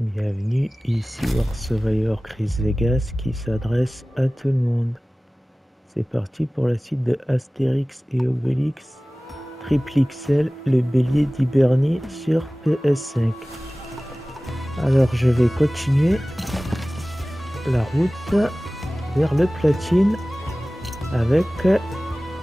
Bienvenue ici War Survivor Chris Vegas qui s'adresse à tout le monde. C'est parti pour la suite de Astérix et Obélix Triple XL, le bélier d'Hibernie sur PS5. Alors je vais continuer la route vers le platine avec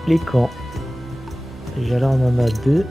les camps. Déjà là on en a deux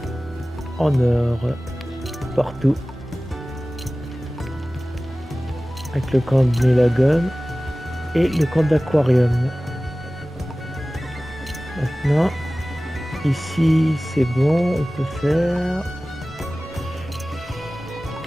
en or partout. Avec le camp de Mélagone et le camp d'aquarium. Maintenant, ici c'est bon, on peut faire...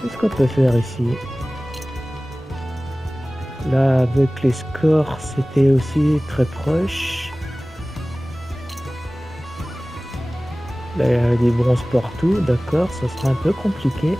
Qu'est-ce qu'on peut faire ici? Là, avec les scores, c'était aussi très proche. Là, il y a des bronzes partout, d'accord, ça sera un peu compliqué.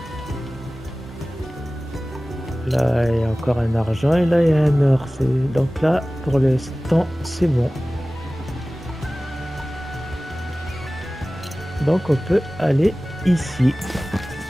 Là, il y a encore un argent et là, il y a un or. Donc là, pour l'instant, c'est bon. Donc on peut aller ici.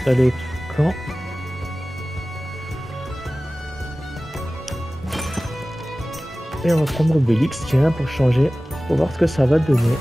Allez, quand? Et on va prendre Obélix, tiens, pour changer, pour voir ce que ça va donner.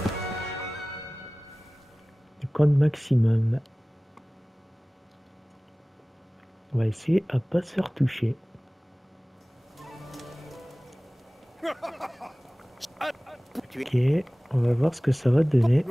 Le compte maximum. On va essayer à pas se faire toucher. Ok, on va voir ce que ça va donner.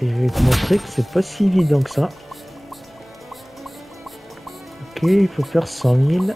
Et je vais te montrer que c'est pas si évident que ça. Ok, il faut faire 100 000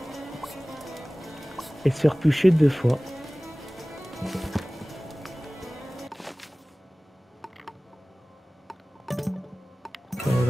et se faire toucher deux fois.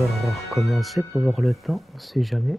Va recommencer pour voir le temps, on sait jamais.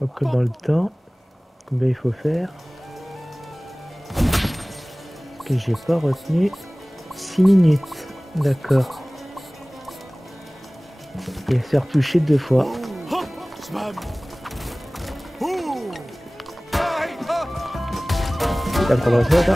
Donc dans le temps, il faut faire Que j'ai pas retenu 6 minutes. D'accord. Et faire toucher deux fois. D'accord, ça.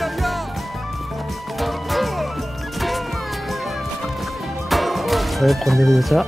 On va prendre ça.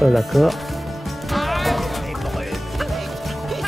Oh, d'accord.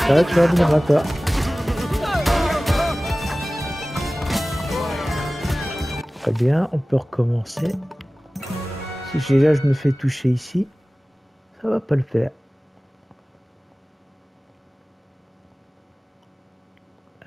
Ça, tu vas venir à toi. Très bien, on peut recommencer. Si déjà je me fais toucher ici, ça va pas le faire.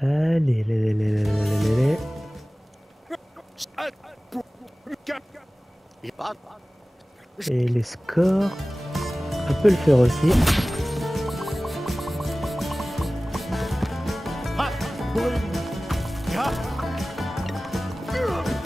Allez, allez, allez, allez, allez, Et les scores, on peut le faire aussi.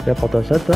Viens, prends ça, toi.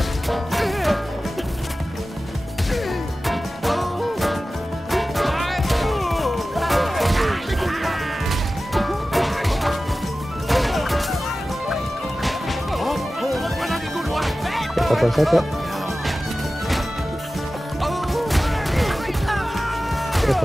Prends ça, toi.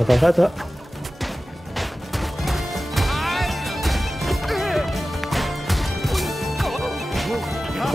Prends ça, toi.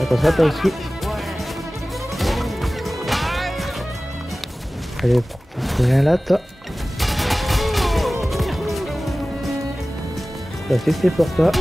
Prends ça, toi aussi. Allez, viens là, toi. Ça, c'est pour toi.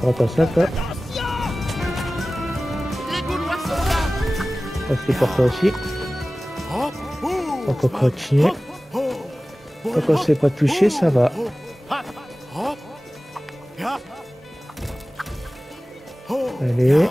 Prends ça. Ça, c'est pour toi aussi. On peut continuer. Tant qu'on ne s'est pas touché, ça va. Allez.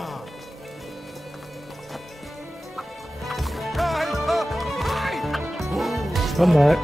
Pas mal.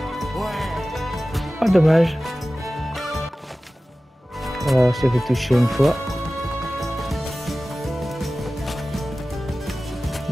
Pas dommage. Euh, on s'est fait toucher une fois.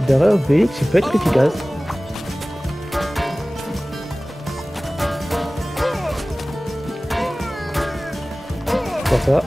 Derrière BX, ça peut être efficace. Pour ça.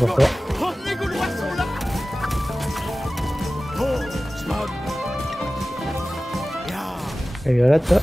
Pour ça. Toi.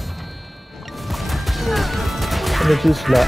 On est tous là.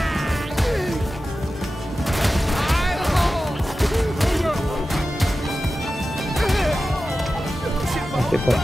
C'est pas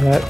mal.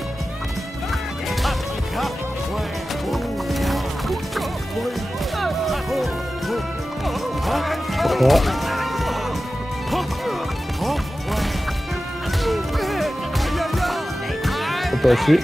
Aussi.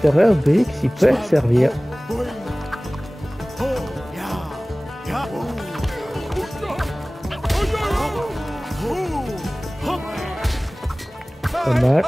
Derrière BX, il peut servir. Pas mal.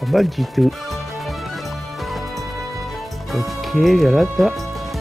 Pas mal du tout. Ok, voilà, toi.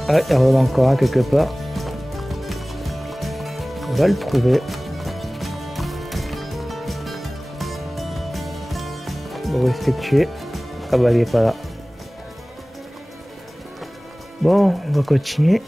Ah, il y en a encore un quelque part. On va le trouver. On va rester tuer. Ah bah il est pas là. Bon, on va continuer.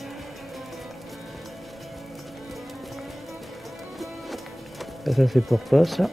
Ça, ça c'est pour toi ça.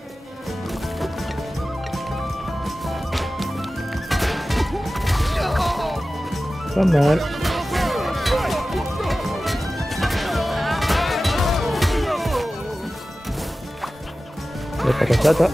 Pas mal. Ça, toi.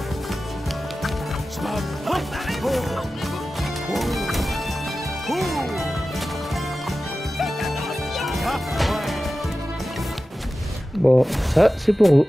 Bon, ça, c'est pour vous.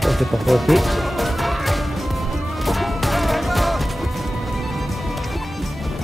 Ça, c'est pour toi aussi.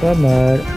Pas mal.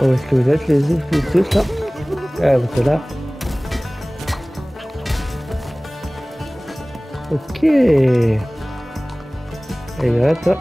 Oh, est-ce que vous êtes les oufs tous, là Ah, vous êtes là. Ok. Et voilà, toi.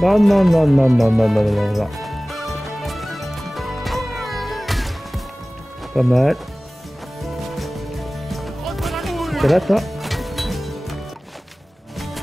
Non, non, non, non, non, non, non, non, non. Pas mal. C'est là, toi.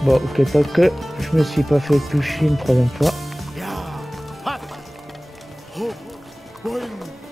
Bon, ok, tant que je me suis pas fait toucher une troisième fois.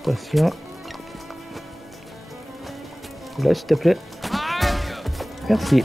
Patient. Là, s'il te plaît. Merci.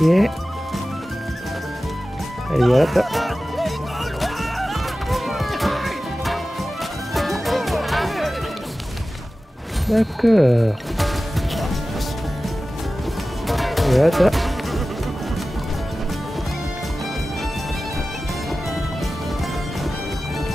Ok. Allez, toi. D'accord. É, tá.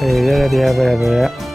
olha peraí, peraí, peraí.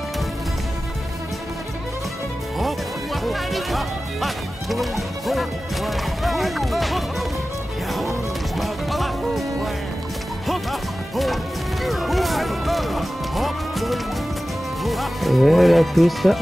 a pista.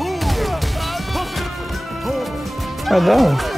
Ah, não.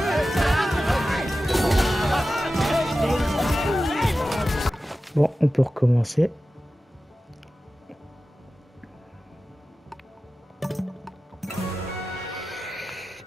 Bon, on peut recommencer.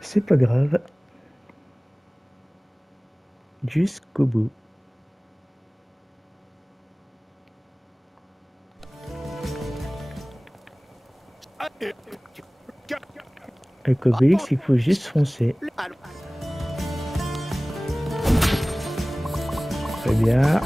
C'est pas grave. Jusqu'au bout. Avec Obélix, il faut juste foncer. Très bien.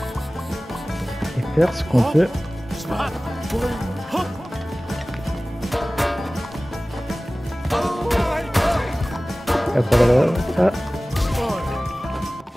Ce qu'on peut.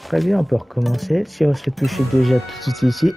Très bien, on peut recommencer. Si on se toucher déjà tout de suite ici,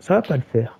ça va pas le faire.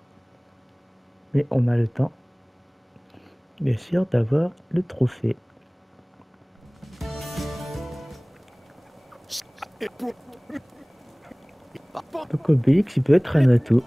Mais on a le temps, bien sûr, d'avoir le trophée. Donc Obélix, il peut être un atout.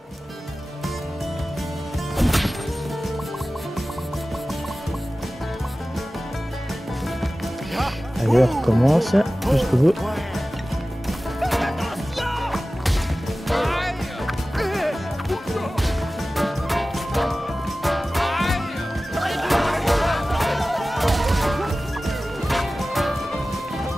Allez, on recommence jusqu'au bout.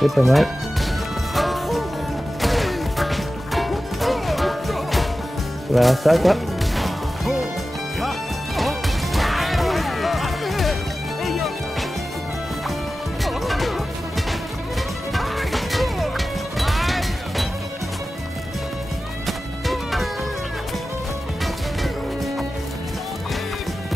C'est pas mal. Voilà ça quoi.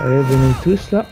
Allez, venez tous là.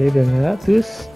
Allez, venez là tous.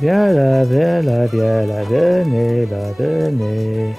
Viens là, viens là, viens là, venez là, venez.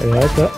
Là toi.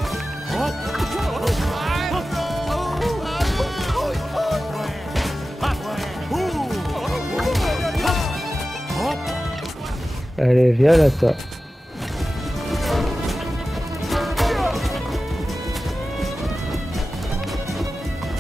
Allez, viens là toi.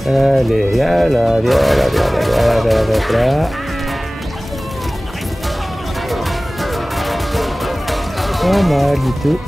Allez, viens là, viens là, viens là, viens là, viens là. Pas du tout.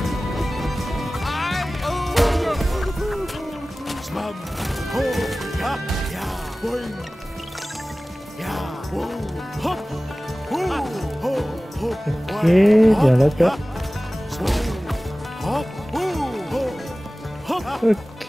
Toi. Ok.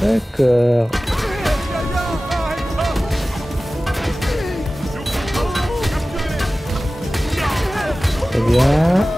D'accord. Bien.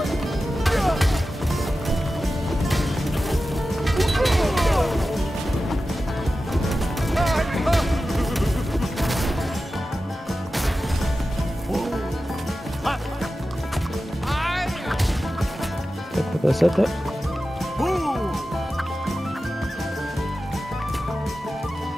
Quoi ça, toi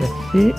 Merci.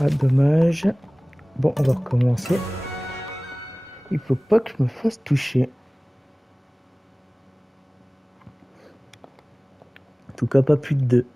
Ah, dommage. Bon, on va recommencer. Il faut pas que je me fasse toucher. En tout cas, pas plus de deux.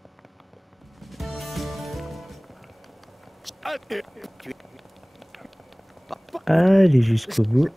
Allez jusqu'au bout.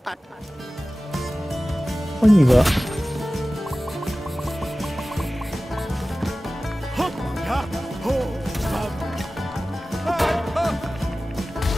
On y va.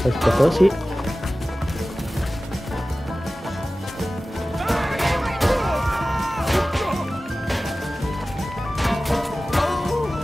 Reste pas toi aussi.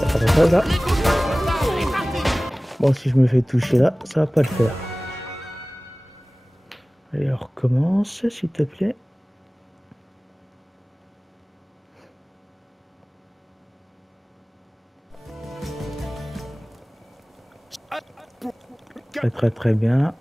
Ça va pas, si je me fais toucher là, ça va pas le faire. Allez, on recommence, s'il te plaît. Très très très bien.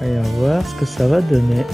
Allez, on va voir ce que ça va donner.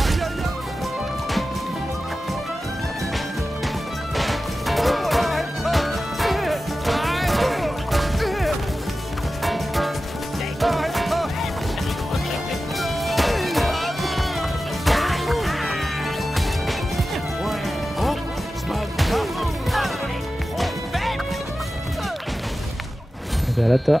Merci.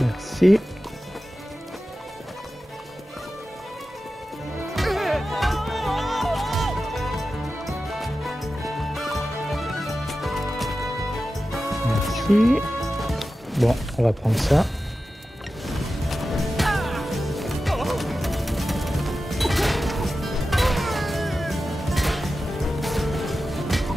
Merci. On va prendre ça.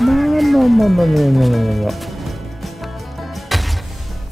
Non, non, non, non, non, non, non, non.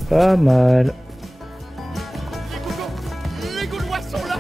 Pas mal. Les Gaulois sont là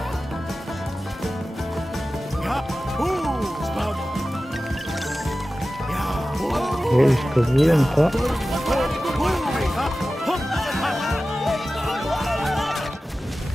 Et jusqu'au bout, même pas.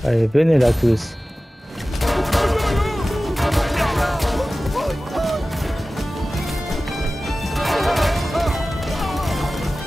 Allez, venez là tous.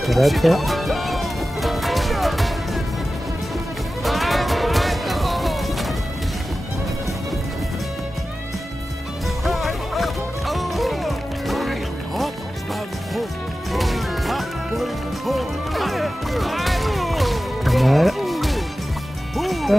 Voilà, tiens.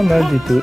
Pas mal du tout.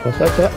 Prends ça, toi.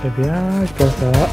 Très bien, je pense ça.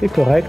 C'est correct.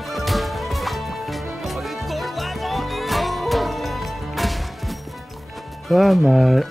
Pas mal.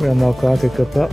Il y en a encore un quelque part.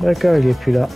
D'accord, il est plus là.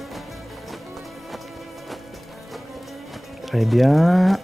Très bien.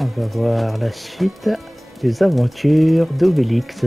On va voir la suite des aventures d'Obélix.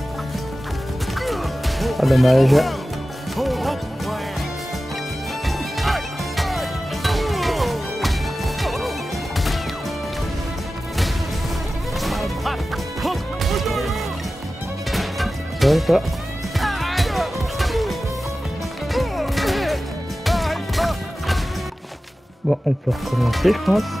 Bon, on peut recommencer, je pense.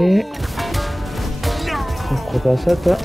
On prépare ça, toi.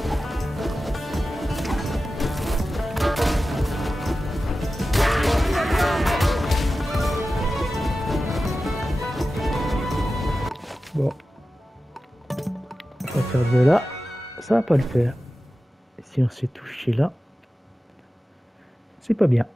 Bon. On va faire de là. Ça va pas le faire. Si on s'est touché là, c'est pas bien.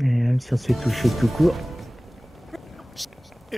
Et même si on s'est touché tout court.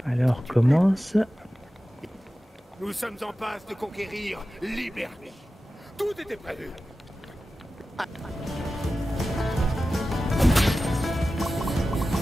Alors commence. Nous sommes en passe de conquérir Liberty. Tout était prévu.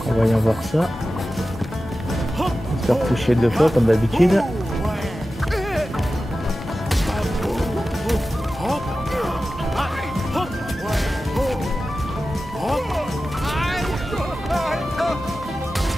Voyons voir ça. On se faire toucher deux fois comme d'habitude.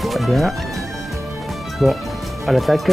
Très bien. Bon, à l'attaque.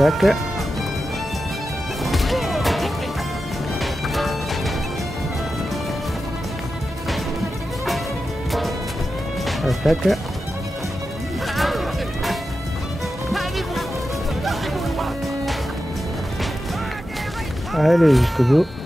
Attaque. Attaque. Allez, jusqu'au bout.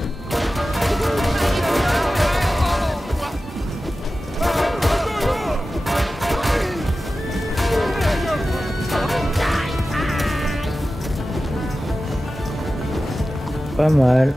Pas mal.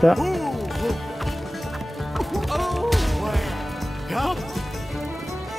Toi.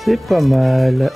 C'est pas mal.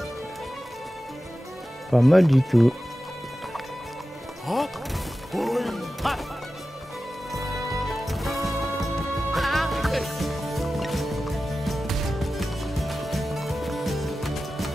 Pas mal du tout.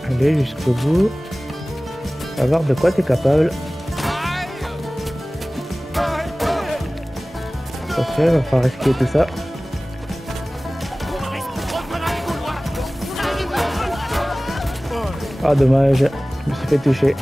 Allez jusqu'au bout. Va voir de quoi t'es capable. Parfait, va falloir risquer tout ça. Ah dommage, je me suis fait toucher.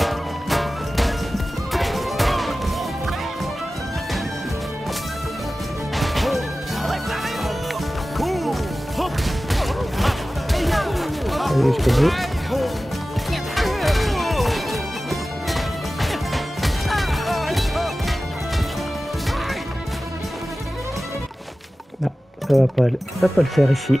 Va pas, ça va pas le faire ici.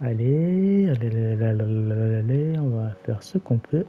Allez, allez, on va faire ce qu'on peut.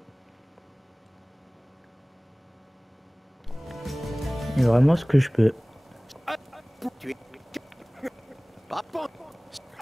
Et vraiment ce que je peux.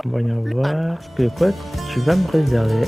Voyons voir ce que quoi tu vas me réserver.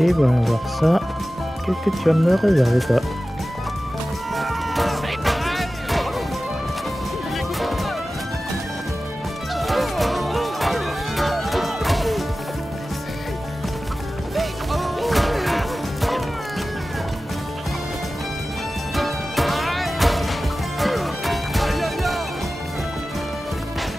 Ok, bon, on va voir ça. Qu'est-ce que tu vas me réserver toi?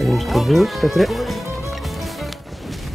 Allez jusqu'au bout, s'il te plaît.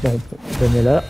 Bon, venez là.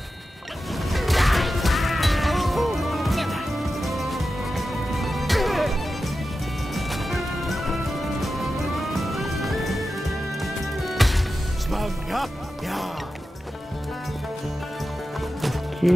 Ok.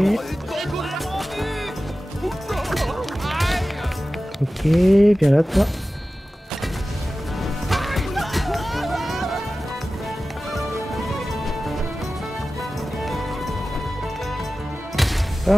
Ok, viens là toi.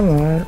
Pas mal.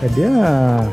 Très bien.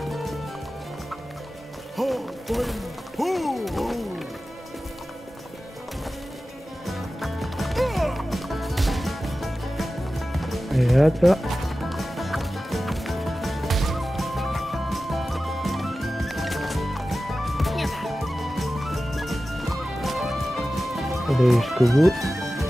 Allez jusqu'au bout,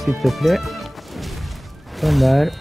s'il te plaît. Pas mal.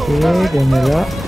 Ok, bien là.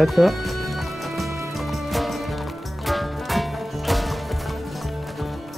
Allez, viens là, toi.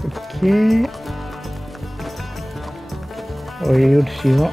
Ok. Oui, le suivant.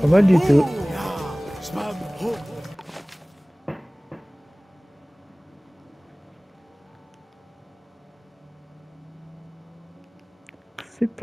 Pas mal du tout.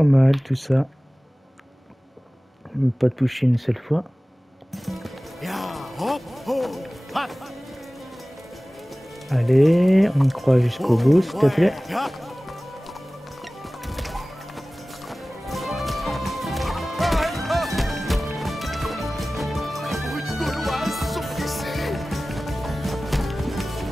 Pas mal tout ça. Pas touché une seule fois. Allez, on croit jusqu'au bout, s'il te plaît.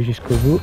Jusqu'au bout.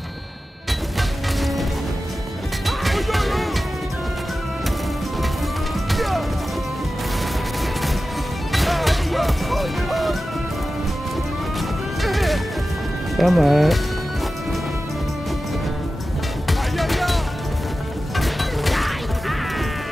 Pas mal.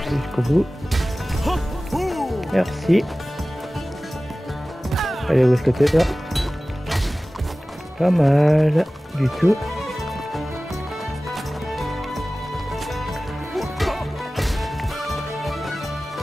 Jusqu'au bout. Merci. Allez, où est-ce que t'es là Pas mal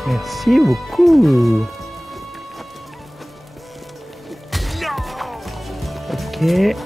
Merci beaucoup. Ok.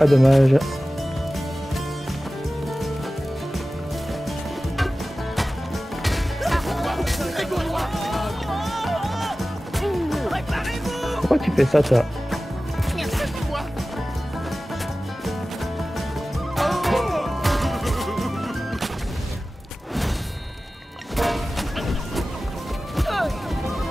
Ah dommage. Pourquoi tu fais ça toi?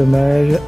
Dommage.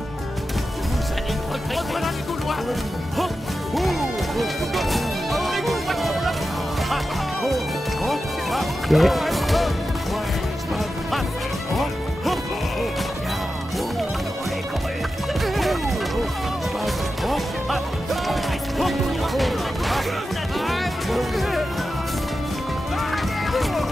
Ok.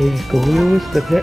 Et jusqu'au bout, s'il te plaît.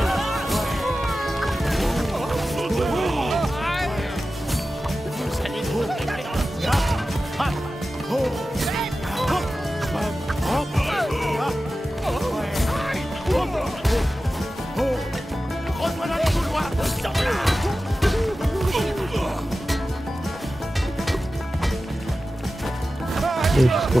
Ok.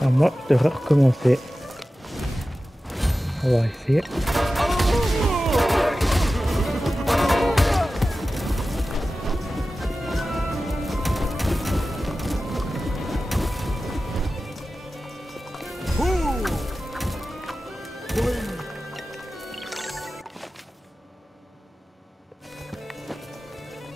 À moi, devrais recommencer. On va essayer. Les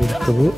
Et jusqu'au bout.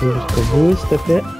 Allez jusqu'au bout, s'il te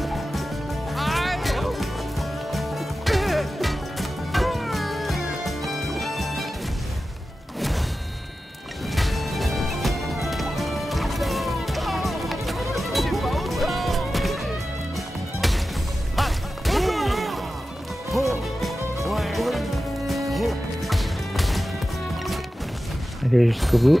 aller jusqu'au bout.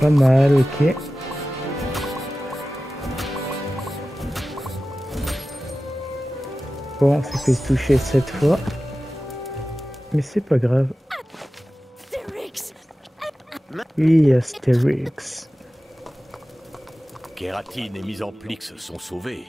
Pas mal, ok. Bon, on s'est fait toucher cette fois. Mais c'est pas grave. Oui, Astérix. Kératine et Misanplix sont sauvés,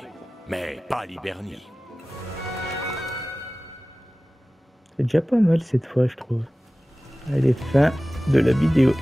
mais pas Liberni. C'est déjà pas mal cette fois, je trouve. Allez, fin de la vidéo.